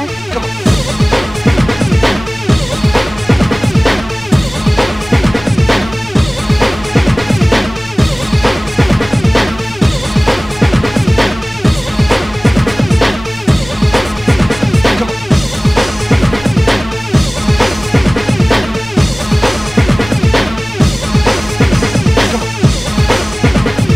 off somewhere?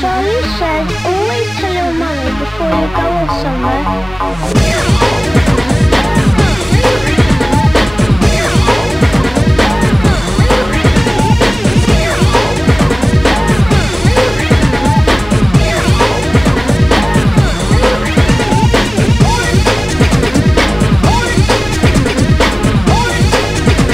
Charlie says always tell your mummy before you go off somewhere.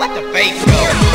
Let the bass go.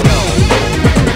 go.